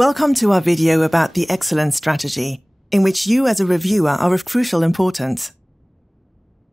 Welcome to our video about the excellence strategy, in which you as a reviewer are of crucial importance.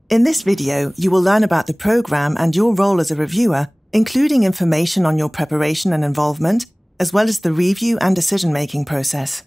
In this video, you will learn about the program and your role as a reviewer, including information on your preparation and involvement, as well as the review and decision-making process.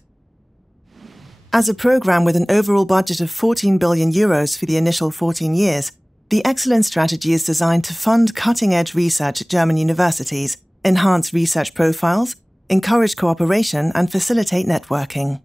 As a program with an overall budget of 14 billion euros for the initial 14 years, the Excellence Strategy is designed to fund cutting-edge research at German universities, enhance research profiles, encourage cooperation, and facilitate networking.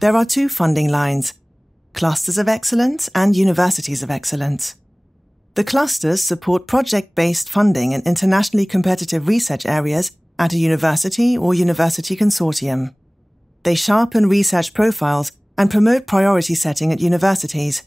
There are two funding lines clusters of excellence and universities of excellence. The clusters support project based funding in internationally competitive research areas at a university or university consortium. They sharpen research profiles and promote priority setting at universities.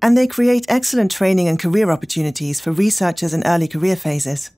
And they create excellent training and career opportunities for researchers in early career phases.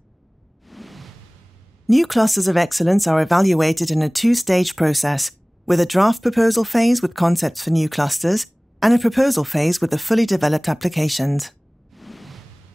New clusters of excellence are evaluated in a two stage process, with a draft proposal phase with concepts for new clusters and a proposal phase with the fully developed applications.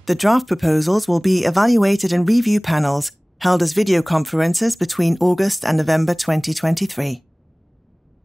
The draft proposals will be evaluated in review panels held as video conferences between August and November 2023.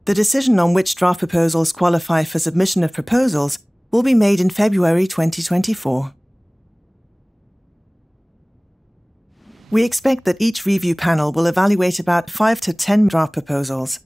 The decision on which draft proposals qualify for submission of proposals will be made in February 2024. We expect that each review panel will evaluate about 5 to 10 draft proposals.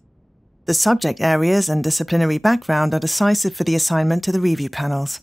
The subject areas and disciplinary background are decisive for the assignment to the review panels.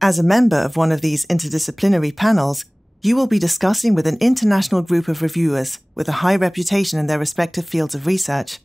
As a member of one of these interdisciplinary panels, you will be discussing with an international group of reviewers with a high reputation in their respective fields of research.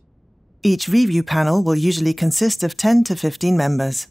Each review panel will usually consist of 10 to 15 members.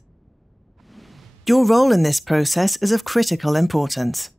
Your role in this process is of critical importance.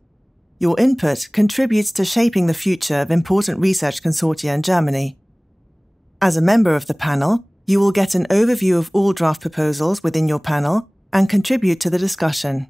Your input contributes to shaping the future of important research consortia in Germany. As a member of the panel, you will get an overview of all draft proposals within your panel and contribute to the discussion.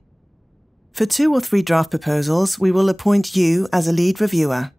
For two or three draft proposals, we will appoint you as a lead reviewer.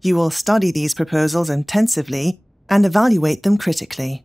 You will study these proposals intensively and evaluate them critically.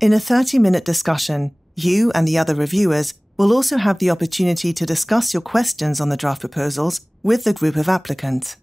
In a 30 minute discussion, you and the other reviewers will also have the opportunity to discuss your questions on the draft proposals with the group of applicants.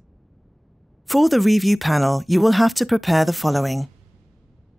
For the review panel, you will have to prepare the following.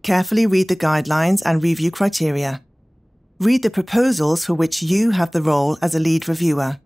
Carefully read the guidelines and review criteria. Read the proposals for which you have the role as a lead reviewer.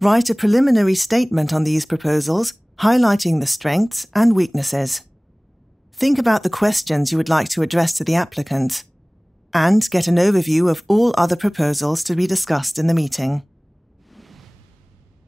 Write a preliminary statement on these proposals, highlighting the strengths and weaknesses. Think about the questions you would like to address to the applicant and get an overview of all other proposals to be discussed in the meeting.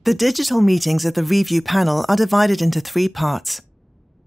The digital meetings of the review panel are divided into three parts.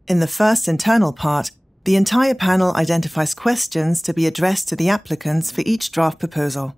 In the first internal part, the entire panel identifies questions to be addressed to the applicants for each draft proposal.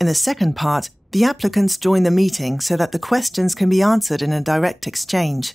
In the second part, the applicants join the meeting so that the questions can be answered in a direct exchange.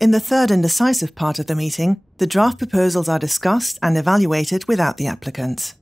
In the third and decisive part of the meeting, the draft proposals are discussed and evaluated without the applicants.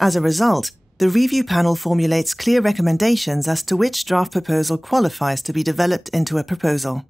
As a result, the review panel formulates clear recommendations as to which draft proposal qualifies to be developed into a proposal.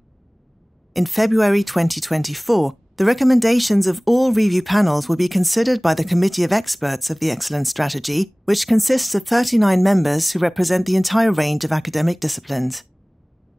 In February 2024, the recommendations of all review panels will be considered by the Committee of Experts of the Excellence Strategy, which consists of 39 members who represent the entire range of academic disciplines.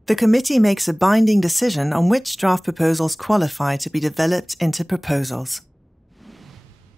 The committee makes a binding decision on which draft proposals qualify to be developed into proposals.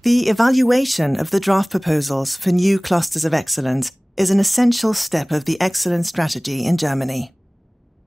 The evaluation of the draft proposals for new clusters of excellence is an essential step of the excellence strategy in Germany.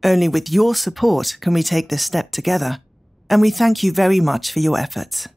Only with your support can we take this step together, and we thank you very much for your efforts.